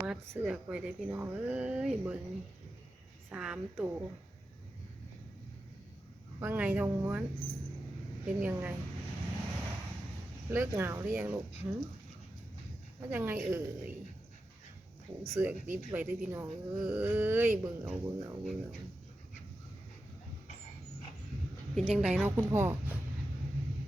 มัดเสือกไว้ได้พี่น้อง เอ้ย เบิ่งนี่สามตัวว่าไงทองม้วน เป็นยังไง เลิกเหงาหรือยังลูกหึว่ายังไงเอ่ยผูกเสือกติดไว้ด้วยพี่น้อง เอ้ย เบิ่งเอา เบิ่งเอา เบิ่งเอา เป็นยังไงเนาะคุณพ่อ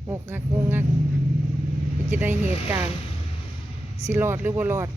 งกงักงงงัก จะได้เหตุการณ์สิรอดหรือบ่รอด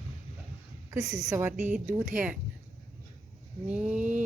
คือสิสวัสดีดูแท้นี่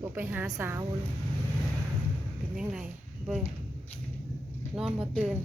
บไปหาสาวบ่ลูกเป็นยังไงเบิ่งนอนมาตื่น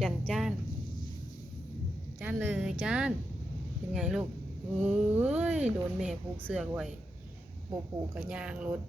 จันจ้าน จ้านเลยจ้าน เป็นไงลูกเอ้ย โดนแม่ผูกเสื้อไว้โบผูกกับยางรถ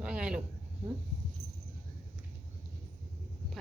ว่าไงลูกหึ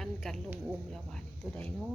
พันกันลงอุ้มแล้วบาดนี้ตัวใดน้อ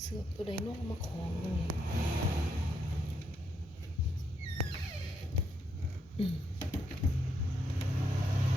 เสือกตัวใดนาะมาของเลย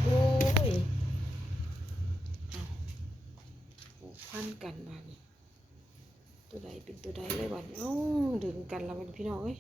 โอ้ยเอาพันกันบานี้ตัวใดเป็นตัวใดเลยบาดนี้เอ้าดึงกันแล้วมันพี่น้องเอ้ย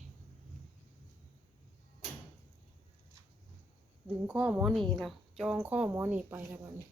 ดึงข้อหมอนีแล้ว จองข้อหมอนี่ไปแล้วบัดนี้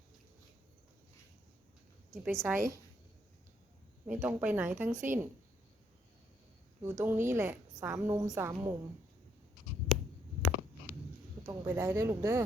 จิไปใช้ไม่ต้องไปไหนทั้งสิ้น อยู่ตรงนี้แหละสามนุมสามมุมต้องไปใดเด้อลูกเด้อ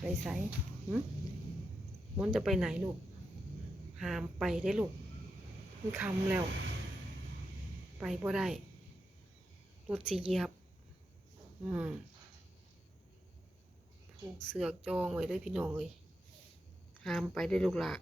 ไปใส่หึมนจะไปไหนลูก หามไปได้ลูก มันคำแล้ว ไปบ่ได้รถสีเหยียบ อืมผูกเสือกจองไว้ด้วยพี่น้องเลยห้ามไปได้ลูกหละ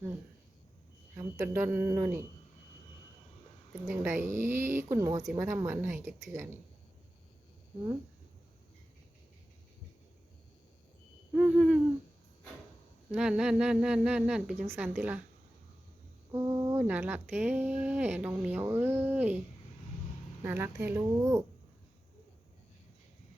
อืมห้ามตนดนนู่นนี่ เป็นยังไงคุณหมอสิมาทำหมันให้จากเถื่อนี่หืมนั่นนั่นนั่นนั่นนั่นนั่นเป็นจังสันติล่ะ อ้น่ารักแท้น้องเหมียวเอ้ยน่ารักแท้ลูก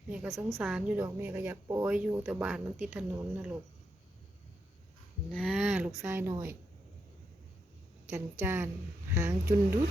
แม่ก็สงสารอยู่ดอกแม่ก็อยากปล่อยอยู่แต่บ้านมันติดถนนนะลูกน่าลูกชายหน่อย จันจานหางจุนดุด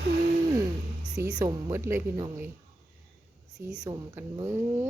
สีสมเมดเลยพี่น้องเอ้ยสีสมกันเม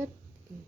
ดอืม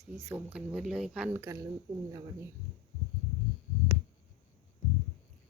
สีสมกันเมดเลยพันกันลืมอุ้มแล้ววันนี้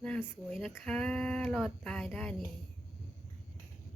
หน้าสวยนะคะ รอดตายได้นี่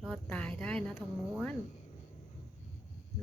รอดตายได้นะทองม้วน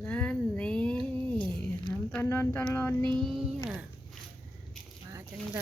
นั่นนี่ทำตอนนอนตอนรอนนี้อะมาจังได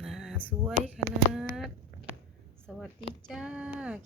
หน้าสวยขนาด สวัสดีจ้า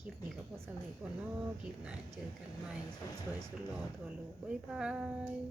คลิปนี้ก็พอสำเร็จก่อนเนาะคลิปหน้าเจอกันใหม่สวยๆสุดหล่อตัวลูกบ๊ายบาย